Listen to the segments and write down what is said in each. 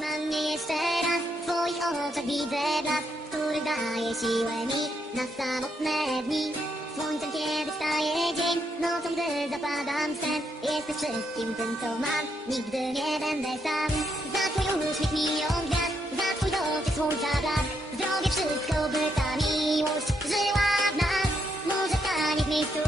Na mnie jeszcze raz W twoich oczach widzę blask Który daje siłę mi Na samotne dni. Słońcem kiedy wstaje dzień Nocą gdy zapadam w sen. Jesteś wszystkim tym co mam Nigdy nie będę sam. Za twój uśmiech milion gwiazd Za twój dotyk słońca blask. Zrobię wszystko by ta miłość żyła w nas. Może stanie w miejscu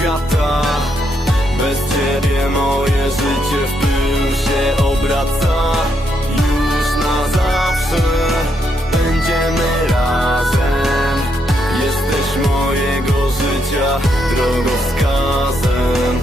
świata. Bez ciebie moje życie w pył się obraca. Już na zawsze będziemy razem. Jesteś mojego życia drogowskazem.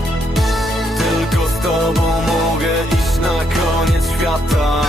Tylko z tobą mogę iść na koniec świata.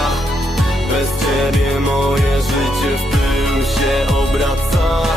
Bez ciebie moje życie w pył się obraca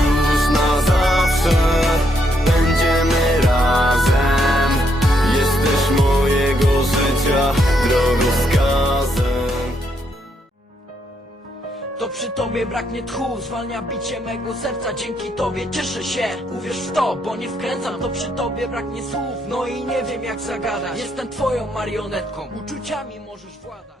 przy tobie braknie tchu, zwalnia bicie mego serca Dzięki tobie cieszę się, uwierz w to, bo nie wkręcam To przy tobie braknie słów, no i nie wiem jak zagadać. Jestem twoją marionetką, uczuciami możesz władać